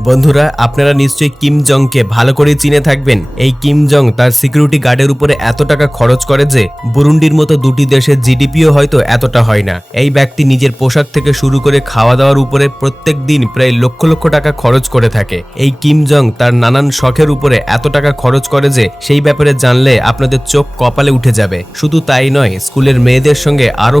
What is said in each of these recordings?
বন্ধুরা, আপনারা নিশ্চয়ই কিম জংকে ভালো করে চিনে থাকবেন। এই কিম জং তার সিকিউরিটি গার্ডের উপরে এত টাকা খরচ করে যে বুরুন্ডির মতো দুটি দেশের জিডিপিও হয়তো এতটা হয় না। এই ব্যক্তি নিজের পোশাক থেকে শুরু করে খাওয়া দাওয়ার উপরে প্রত্যেক দিন প্রায় লক্ষ লক্ষ টাকা খরচ করে থাকে। এই কিম জং তার নানান শখের উপরে এত টাকা খরচ করে যে সেই ব্যাপারে জানলে আপনাদের চোখ কপালে উঠে যাবে। শুধু তাই নয়, স্কুলের মেয়েদের সঙ্গে আরও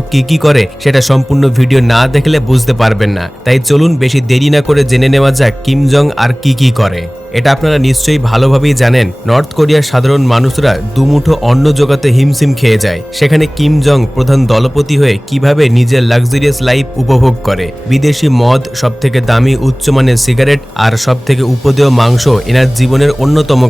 কি কি করে সেটা সম্পূর্ণ ভিডিও না দেখলে বুঝতে পারবেন না। তাই চলুন বেশি দেরি না করে জেনে নেওয়া যাক কিম জং আর কি কি করে? এটা আপনারা নিশ্চয়ই ভালোভাবেই জানেন, নর্থ কোরিয়ার সাধারণ মানুষরা দুমুঠো অন্ন জোগাতে হিমসিম খেয়ে যায়। সেখানে কিম জং প্রধান দলপতি হয়ে কীভাবে নিজের লাক্সারিয়াস লাইফ উপভোগ করে। বিদেশি মদ সব থেকে দামি উচ্চমানের সিগারেট আর সব থেকে উপদেয় মাংস এনার জীবনের অন্যতম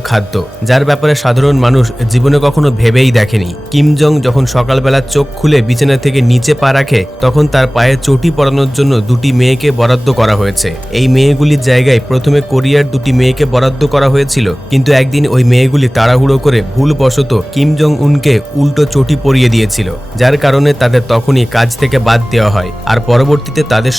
খাদ্য। যার ব্যাপারে সাধারণ মানুষ জীবনে কখনো ভেবেই দেখেনি। কিম জং যখন সকালবেলা চোখ খুলে বিছানা থেকে নিচে পা রাখে, তখন তার পায়ে চটি পরানোর জন্য দুটি মেয়েকে বরাদ্দ করা হয়েছে। এই মেয়েগুলির জায়গায় প্রথমে কোরিয়ার দুটি মেয়েকে বরাদ্দ করা হয়েছিল, কিন্তু একদিন ওই মেয়েগুলি তাড়াহুড়ো করে ভুলবশত কিম জং উনকে উল্টো চটি পরিয়ে দিয়েছিল, যার কারণে তাদের তখনই কাজ থেকে বাদ দেওয়া হয়। আর পরবর্তীতে তাদের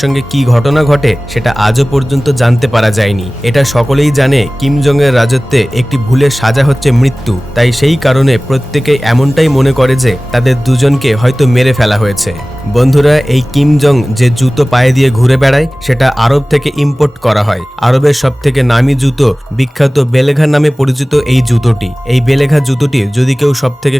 সঙ্গে কি ঘটনা ঘটে, সেটা আজও পর্যন্ত জানতে পারা যায়নি। এটা সকলেই জানে কিম জং এর রাজত্বে একটি ভুলের সাজা হচ্ছে মৃত্যু, তাই সেই কারণে প্রত্যেকে এমনটাই মনে করে যে তাদের দুজনকে হয়তো মেরে ফেলা হয়েছে। বন্ধুরা, এই কিম জং যে জুতো পায়ে দিয়ে ঘুরে বেড়ায়, সেটা আরব থেকে ইম্পোর্ট করা হয়। আরবের সব থেকে নামি জুতো বিখ্যাত বেলেঘা নামে পরিচিত এই জুতোটি। এই বেলেঘা জুতোটি যদি কেউ সব থেকে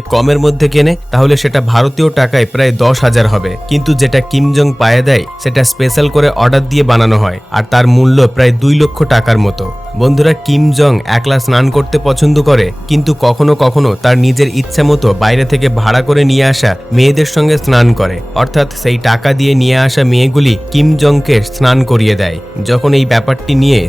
কমের মধ্যে কেনে, তাহলে সেটা ভারতীয় টাকায় প্রায় দশ হাজার হবে। কিন্তু যেটা কিম জং পায়ে দেয়, সেটা স্পেশাল করে অর্ডার দিয়ে বানানো হয়, আর তার মূল্য প্রায় দুই লক্ষ টাকার মতো। বন্ধুরা কিম জং একলা স্নান করতে পছন্দ করে, কিন্তু কখনো কখনো তার নিজের ইচ্ছা মতো বাইরে থেকে ভাড়া করে নিয়ে আসা মেয়েদের সঙ্গে স্নান করে। অর্থাৎ সেই টাকা দিয়ে নিয়ে আসা মেয়েগুলি কিম জংকে স্নান করিয়ে দেয়। যখন এই ব্যাপারটি নিয়ে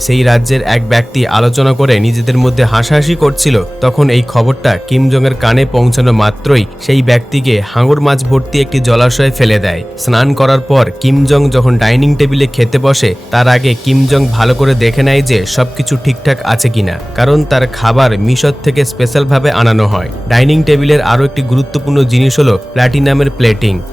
সেই রাজ্যের এক ব্যক্তি আলোচনা করে নিজেদের মধ্যে হাসাহাসি করছিল, তখন এই খবরটা কিম জং এর কানে পৌঁছানো মাত্রই সেই ব্যক্তিকে হাঙর মাছ ভর্তি একটি জলাশয়ে ফেলে দেয়। স্নান করার পর কিম জং যখন ডাইনিং টেবিলে খেতে বসে, তার আগে কিম জং ভালো করে দেখে নেয় যে সবকিছু ঠিকঠাক আছে কিনা, কারণ তার খাবার মিশর থেকে স্পেশালভাবে আনানো হয়। ডাইনিং টেবিলের আরও একটি গুরুত্বপূর্ণ জিনিস হলো প্ল্যাটিনামের প্লেটিং,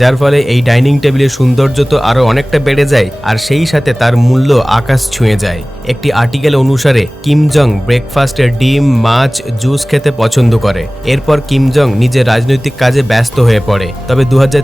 যার ফলে এই ডাইনিং টেবিলের সৌন্দর্য তো আরও অনেকটা বেড়ে যায়, আর সেই সাথে তার মূল্য আকাশ ছুঁয়ে যায়। একটি আর্টিকেল অনুসারে, কিম জং ব্রেকফাস্টে ডিম, মাছ, জুস খেতে পছন্দ করে। এরপর কিম জং নিজের রাজনৈতিক কাজে ব্যস্ত হয়ে পড়ে। তবে দু হাজার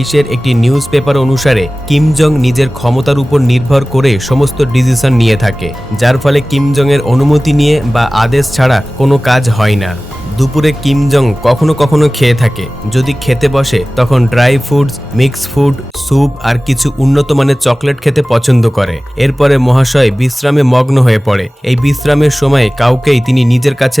একটি নিউজ পেপার অনুসারে, কিম জং নিজের ক্ষমতার উপর নির্ভর করে সমস্ত ডিসিশন নিয়ে থাকে, যার ফলে কিম জং এর অনুমতি নিয়ে বা আদেশ ছাড়া কোনো কাজ হয় না। দুপুরে কিমজং কখনো কখনো খেয়ে থাকে। যদি খেতে বসে, তখন dry foods mix food soup আর কিছু উন্নত মানের চকলেট খেতে পছন্দ করে। এরপরে মহাশয় বিশ্রামে মগ্ন হয়ে পড়ে। এই বিশ্রামের সময় কাউকেই তিনি নিজের কাছে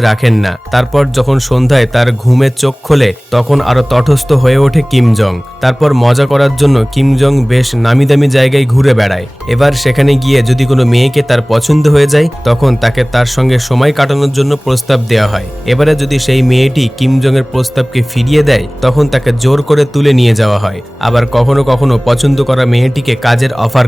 রাখেন না। তারপর যখন সন্ধ্যায় তার ঘুমে চোখ খোলে, তখন আরও তটস্থ হয়ে ওঠে কিম জং। তারপর মজা করার জন্য কিম জং বেশ নামি দামি জায়গায় ঘুরে বেড়ায়। এবার সেখানে গিয়ে যদি কোনো মেয়েকে তার পছন্দ হয়ে যায়, তখন তাকে তার সঙ্গে সময় কাটানোর জন্য প্রস্তাব দেওয়া হয়। এবারে যদি সেই মেয়েটি কিম জং এর প্রস্তাবকে ফিরিয়ে দেয়, তখন তাকে জোর করে তুলে নিয়ে যাওয়া হয়। আবার কখনো কখনো পছন্দ করা মেয়েটিকে কাজের অফার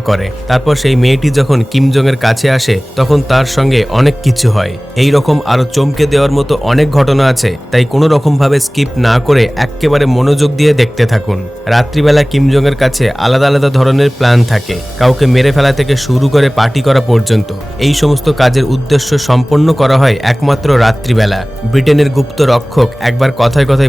করে। তারপর সেই মেয়েটি যখন কিম জং এর কাছে আসে, তখন তার সঙ্গে অনেক কিছু হয়। এই রকম আরও চমকে দেওয়ার মতো অনেক ঘটনা আছে, তাই কোনো রকম ভাবে স্কিপ না করে একেবারে মনোযোগ দিয়ে দেখতে থাকুন। রাত্রিবেলা কিম জং এর কাছে আলাদা আলাদা ধরনের প্ল্যান থাকে। কাউকে মেরে ফেলা থেকে শুরু করে পার্টি করা পর্যন্ত। এই সমস্ত কাজের উদ্দেশ্য সম্পন্ন করা হয় একমাত্র রাত্রিবেলা। ব্রিটেনের গুপ্ত রক্ষক একবার কথায় কথায়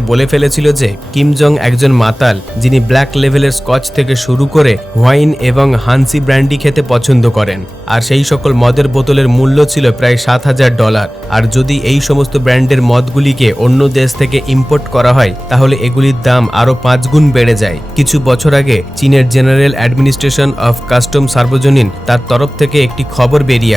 বলে ফেলেছিল যে, কিম জং একজন মাতাল, যিনি ব্ল্যাক লেভেলের স্কচ থেকে শুরু করে হোয়াইন এবং হানসি ব্র্যান্ডি খেতে পছন্দ করেন। আর সেই সকল মদের বোতলের মূল্য ছিল প্রায় সাত হাজার ডলার। আর যদি এই সমস্ত ব্র্যান্ডের মদগুলিকে অন্য দেশ থেকে ইম্পোর্ট করা হয়, তাহলে এগুলির দাম আরও পাঁচ গুণ বেড়ে যায়। কিছু বছর আগে চীনের জেনারেল অ্যাডমিনিস্ট্রেশন অফ কাস্টম সার্বজনীন তার তরফ থেকে একটি খবর বেরিয়ে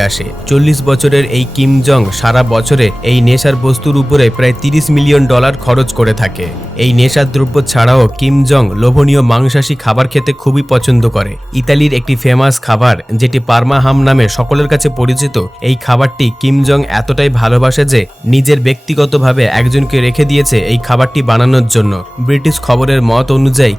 আসে। চল্লিশ বছরের এই কিম জং সারা বছরে এই নেশার বস্তুর উপরে প্রায় তিরিশ মিলিয়ন ডলার খরচ করে থাকে। এই নেশার দ্রব্য ছাড়াও কিম জং লোভনীয় মাংসাশী খাবার খেতে খুবই পছন্দ করে। ইতালির একটি ফেমাস খাবার, যেটি পারমা হাম নামে সকলের কাছে পরিচিত, এই খাবারটি কিম জং এতটাই ভালোবাসে যে নিজের ব্যক্তিগতভাবে একজনকে রেখে দিয়েছে এই খাবারটি বানানোর জন্য। ব্রিটিশ খবরের মত অনুযায়ী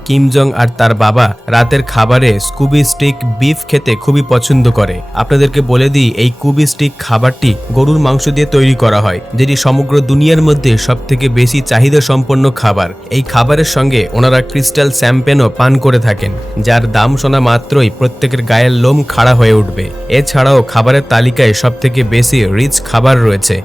কিম জং আর তার বাবা রাতের খাবারে স্কুবি স্টিক বিফ খেতে খুবই পছন্দ করে। আপনাদেরকে বলে দিই, এই কুবি স্টিক খাবারটি গরুর মাংস দিয়ে তৈরি করা হয়, যেটি সমগ্র দুনিয়ার মধ্যে সব থেকে বেশি চাহিদা সম্পন্ন খাবার। খাবার এই খাবারের সঙ্গে ওনারা ক্রিস্টাল স্যাম্পেনও পান করে থাকেন, যার দাম শোনা মাত্রই প্রত্যেকের গায়ের লোম খাড়া হয়ে উঠবে। এছাড়াও খাবারের তালিকায় সব থেকে বেশি রিচ খাবার রয়েছে।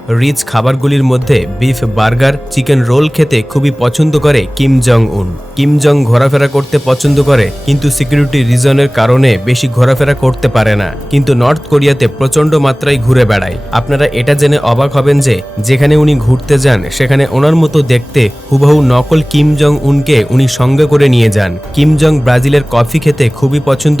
রিচ খাবারগুলির মধ্যে বিফ বার্গার, চিকেন রোল খেতে খুবই পছন্দ করে কিম জং উন কিম জং ঘোরাফেরা করতে পছন্দ করে, কিন্তু সিকিউরিটি রিজনের কারণে বেশি ঘোরাফেরা করতে পারে না। কিন্তু নর্থ কোরিয়াতে প্রচণ্ড মাত্রায় ঘুরে বেড়ায়। আপনারা এটা জেনে অবাক হবেন যে, যেখানে উনি ঘুরতে যান, সেখানে ওনার মতো দেখতে হুবহু নকল কিম জং উনকে উনি সঙ্গে করে নিয়ে যান। কিম জং ব্রাজিলের কফি খেতে খুবই পছন্দ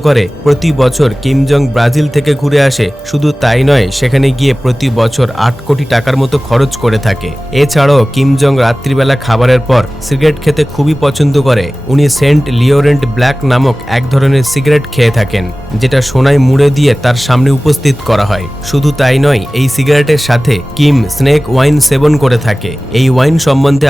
করে। প্রতি বছর কিম জং ব্রাজিল থেকে ঘুরে আসে। শুধু তাই নয়, সেখানে গিয়ে প্রতি বছর আট কোটি টাকার মতো খরচ করে থাকে। এছাড়াও কিম জং রাত্রিবেলা খাবারের পর সিগারেট খেতে খুবই পছন্দ করে। উনি সেন্ট লিওরেন্ট ব্ল্যাক নামক এক ধরনের সিগারেট খেয়ে থাকেন। যেটা সোনায় মুড়ে দিয়ে তার সামনে উপস্থিত করা হয়। শুধু তাই নয়, এই সিগারেটের সাথে কিম স্নেক ওয়াইন সেবন করে থাকে। এই ওয়াইন সম্বন্ধে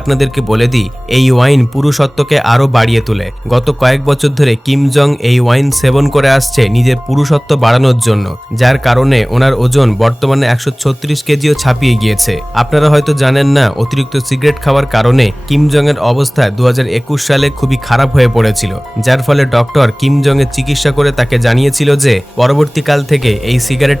আপনাদেরকে বলে দিই, এই ওয়াইন পুরুষত্বকে আরও বাড়িয়ে তোলে। গত কয়েক বছর ধরে কিম জং এই ওয়াইন সেবন করে আসছে নিজের পুরুষত্ব বাড়ানোর জন্য, যার কারণে ওনার ওজন বর্তমানে একশো ছত্রিশ কেজিও ছাপিয়ে গিয়েছে। আপনারা হয়তো জানেন না, অতিরিক্ত সিগারেট খাওয়ার কারণে কিম জং এর অবস্থা দু হাজার একুশ সালে খুবই খারাপ হয়ে পড়েছিল, যার ফলে ডক্টর কিম জং এর চিকিৎসা করে তাকে জানিয়েছিল যে, পরবর্তীকাল থেকে এই সিগারেট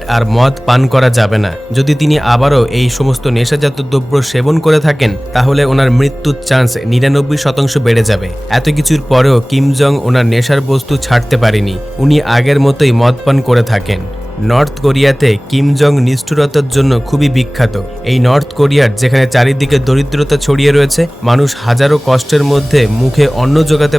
আর মদ পান করা যাবে না। যদি তিনি আবারও এই সমস্ত নেশাজাত দ্রব্য সেবন করে থাকেন, তাহলে ওনার মৃত্যুর চান্স নিরানব্বই শতাংশ বেড়ে যাবে। এত কিছুর পরেও কিম জং ওনার নেশার বস্তু ছাড়তে পারেনি। উনি আগের মতোই মদ পান করে থাকেন। নর্থ কোরিয়াতে কিম জং নিষ্ঠুরতার জন্য খুবই বিখ্যাত। এই নর্থ কোরিয়ার যেখানে চারিদিকে দরিদ্রতা ছড়িয়ে রয়েছে, মানুষ হাজারো কষ্টের মধ্যে মুখে অন্ন জোগাতে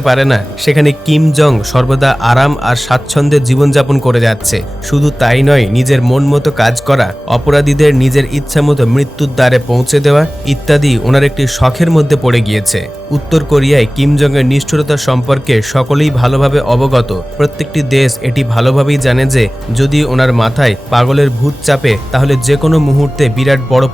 পারে না, সেখানে কিম জং সর্বদা আরাম আর স্বাচ্ছন্দ্যে জীবনযাপন করে যাচ্ছে। শুধু তাই নয়, নিজের মন মতো কাজ করা, অপরাধীদের নিজের ইচ্ছা মতো মৃত্যুর দ্বারে পৌঁছে দেওয়া ইত্যাদি ওনার একটি শখের মধ্যে পড়ে গিয়েছে। উত্তর কোরিয়ায় কিম এর নিষ্ঠুরতা সম্পর্কে সকলেই ভালোভাবে অবগত। প্রত্যেকটি দেশ এটি ভালোভাবেই জানে যে, যদি ওনার মাথায় পাগলের ভূত চাপে, তাহলে যে কোনো মুহূর্তে বিরাট বড়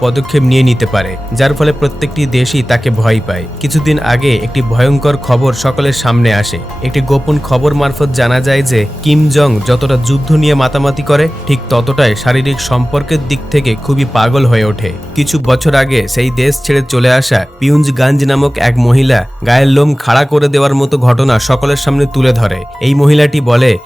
পদক্ষেপ নিয়ে নিতে পারে, যার ফলে প্রত্যেকটি দেশই তাকে ভয় পায়। কিছুদিন আগে একটি ভয়ঙ্কর খবর সকলের সামনে আসে। একটি গোপন খবর মারফত জানা যায় যে, কিম জং যতটা যুদ্ধ নিয়ে মাতামাতি করে, ঠিক ততটাই শারীরিক সম্পর্কের দিক থেকে খুবই পাগল হয়ে ওঠে। কিছু বছর আগে সেই দেশ ছেড়ে চলে আসা পিউঞ্জ গাঞ্জ নামক এক মহিলা গায়ের লোম খাড়া করে দেওয়ার মতো ঘটনা সকলের সামনে তুলে ধরে। এই মহিলাটি বলে,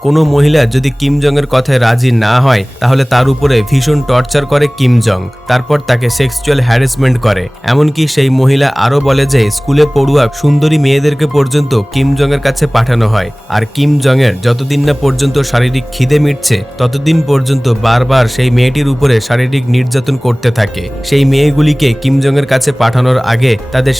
কোনো মহিলা যদি কিম জং এর কথায় রাজি না হয়, তাহলে তার উপরে ভীষণ টর্চার করে কিম জং। তারপর তাকে সেক্সুয়াল হ্যারাসমেন্ট করে। এমনকি সেই মহিলা আরও বলে যে, স্কুলে পড়ুয়া সুন্দরী মেয়েদেরকে পর্যন্ত কিম জং এর কাছে পাঠানো হয়। আর কিম জং এর যতদিন না পর্যন্ত শারীরিক খিদে মিটছে, ততদিন পর্যন্ত বারবার সেই মেয়েটির উপরে শারীরিক নির্যাতন করতে থাকে। সেই মেয়েগুলিকে কিম জং এর কাছে পাঠানোর আগে তাদের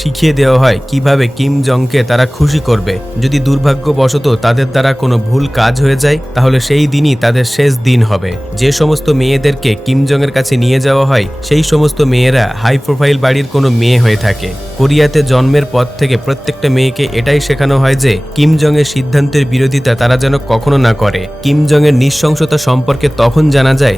শিখিয়ে দেওয়া হয় কীভাবে কিম জংকে তারা খুশি করবে। যদি দুর্ভাগ্যবশত তাদের দ্বারা কোনো ভুল কাজ হয়ে যায়, তাহলে সেই দিনই তাদের শেষ দিন হবে। যে সমস্ত মেয়েদেরকে কিম জং এর কাছে নিয়ে যাওয়া হয়, সেই সমস্ত মেয়েরা হাই প্রোফাইল বাড়ির কোনো মেয়ে হয়ে থাকে। কোরিয়াতে জন্মের পর থেকে প্রত্যেকটা মেয়েকে এটাই শেখানো হয় যে, কিম জং এর সিদ্ধান্তের বিরোধিতা তারা যেন কখনো না করে। কিম জং এর নৃশংসতা সম্পর্কে তখন জানা যায়,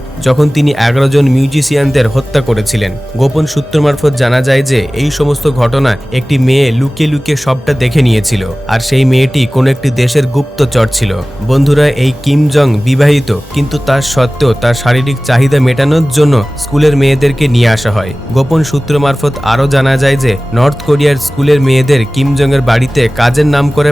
যখন তিনি এগারো জন মিউজিশিয়ানদের হত্যা করেছিলেন। গোপন সূত্র মারফত জানা যায় যে, এই সমস্ত ঘটনা একটি মেয়ে লুকিয়ে লুকিয়ে সবটা দেখে নিয়েছিল, আর সেই মেয়েটি কোনো একটি দেশের গুপ্তচর ছিল। বন্ধুরা, এই কিম জং বিবাহিত, কিন্তু তার সত্ত্বেও তার শারীরিক চাহিদা মেটানোর জন্য স্কুলের মেয়েদেরকে নিয়ে আসা হয়। গোপন সূত্র মারফত আরও জানা যায় যে, নর্থ কোরিয়ার স্কুলের মেয়েদের কিম জং এর বাড়িতে কাজের নাম করে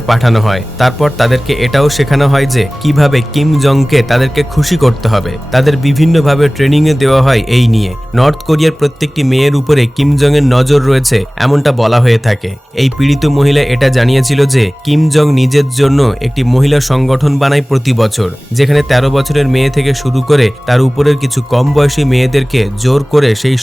পাঠানো হয়। তারপর তাদেরকে এটাও শেখানো হয় যে, কীভাবে কিম জংকে তাদেরকে খুশি করতে হবে। তাদের বিভিন্নভাবে ট্রেনিং এ দেওয়া হয় এই নিয়ে। নর্থ কোরিয়ার প্রত্যেকটি মেয়ের উপরে কিম জং এর নজর রয়েছে, এমনটা বলা হয়ে থাকে। এই পীড়িত মহিলা এটা জানিয়েছিল যে, কিম জং নিজের জন্য একটি মহিলা সংগঠন বানায় প্রতি বছর, যেখানে তেরো বছরের মেয়ে থেকে শুরু করে তার উপরের কিছু কম বয়সী মেয়েদেরকে জোর করে সেই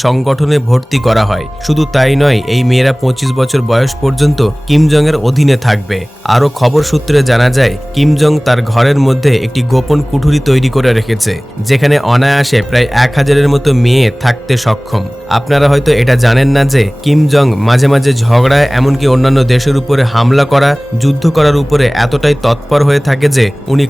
সংগঠনে ভর্তি করা হয়। শুধু তাই নয়, এই মেয়েরা পঁচিশ বছর বয়স পর্যন্ত কিম জং এর অধীনে থাকবে। আরও খবর সূত্রে জানা যায়, কিম জং তার ঘরের মধ্যে একটি গোপন কুঠুরি তৈরি করে রেখেছে, যেখানে অনায়াসে প্রায় এক হাজারের মতো মেয়ে থাকতে সক্ষম। আপনারা হয়তো এটা জানেন না যে, কিম জং মাঝে মাঝে ঝগড়া এমনকি অন্যান্য দেশের উপরে হামলা করা, যুদ্ধ করার উপরে এতটাই তৎপর হয়ে থাকে যে, উনি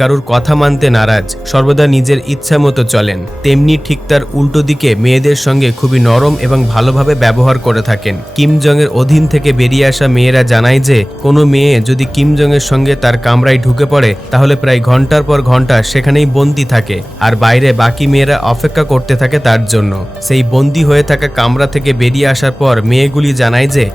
কারুর কথা মানতে নারাজ, সর্বদা নিজের ইচ্ছা মতো চলেন। তেমনি ঠিক তার উল্টো দিকে মেয়েদের সঙ্গে খুবই নরম এবং ভালোভাবে ব্যবহার করে থাকেন। কিম জং এর অধীন থেকে বেরিয়ে আসা মেয়েরা জানায় যে, কোনো মেয়ে যদি কিম কিম জং এর সঙ্গে তার কামরায় ঢুকে পড়ে, তাহলে প্রায় ঘণ্টার পর ঘণ্টা সেখানেই বন্দি থাকে, আর বাইরে বাকি মেয়েরা অপেক্ষা করতে থাকে তার জন্য। সেই বন্দি হয়ে থাকা কামরা থেকে বেরিয়ে আসার পর মেয়েগুলি জানায় যে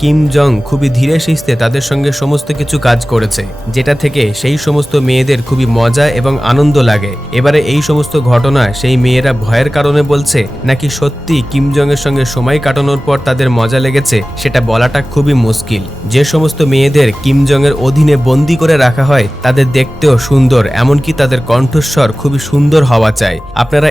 কিম জং খুবই ধীরে সিস্তে তাদের সঙ্গে সমস্ত কিছু কাজ করেছে, যেটা থেকে সেই সমস্ত মেয়েদের খুবই মজা এবং আনন্দ লাগে। এবারে এই সমস্ত ঘটনা সেই মেয়েরা ভয়ের কারণে বলছে, নাকি সত্যি কিম জং এর সঙ্গে সময় কাটানোর পর তাদের মজা লেগেছে? সেটা বলাটা খুবই মুশকিল। যে সমস্ত মেয়েদের কিম জং এর অধীনে বন্দি করে রাখা হয়, তাদের দেখতেও সুন্দর, এমনকি তাদের কণ্ঠস্বর খুবই সুন্দর হওয়া চাই। আপনারা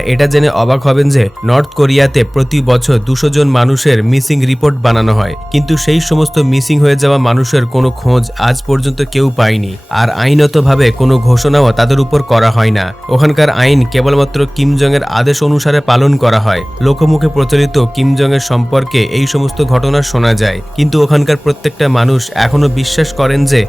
এটা জেনে অবাক হবেন যে, নর্থ কোরিয়াতে প্রতি বছর দুশো জন মানুষের মিসিং রিপোর্ট বানানো হয়। কিন্তু সেই সমস্ত মিসিং হয়ে যাওয়া মানুষের কোনো খোঁজ আজ পর্যন্ত কেউ পায়নি। আর আইনতভাবে কোনো ঘোষণাও তাদের উপর করা হয় না। ওখানকার আইন কেবলমাত্র কিম জং এর আদেশ অনুসারে পালন করা হয়। লোকমুখে প্রচলিত কিম জং এর সম্পর্কে এই সমস্ত ঘটনা শোনা যায়। কিন্তু ওখানকার প্রত্যেকটা মানুষ এখনও বিশ্বাস করেন যে,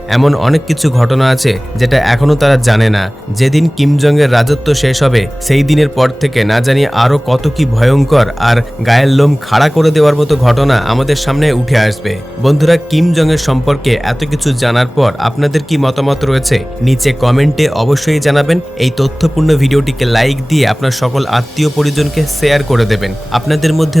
এমন অনেক কিছু ঘটনা আছে যেটা এখনও তারা জানে না। যেদিন কিম জং এর রাজত্ব শেষ হবে, সেই দিনের পর থেকে না জানি আরও কত কি ভয়ঙ্কর আর গায়ের লোম খাড়া করে দেওয়ার মতো ঘটনা আমাদের সামনে উঠে আসবে। বন্ধুরা, কিম জং এর সম্পর্কে এত কিছু জানার পর আপনাদের কি মতামত রয়েছে? নিচে কমেন্টে অবশ্যই জানাবেন। এই তথ্যপূর্ণ ভিডিওটিকে লাইক দিয়ে আপনার সকল আত্মীয় পরিজনকে শেয়ার করে দেবেন। আপনাদের মধ্যে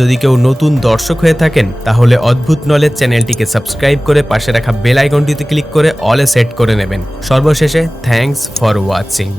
যদি কেউ নতুন দর্শক হয়ে থাকেন, তাহলে অদ্ভুত নলেজ চ্যানেলটিকে সাবস্ক্রাইব করে পাশে রাখা বেল আইকনটিতে ক্লিক করে অলে সেট করে নেবেন। সর্বশেষে থ্যাংকস ফর ওয়াচিং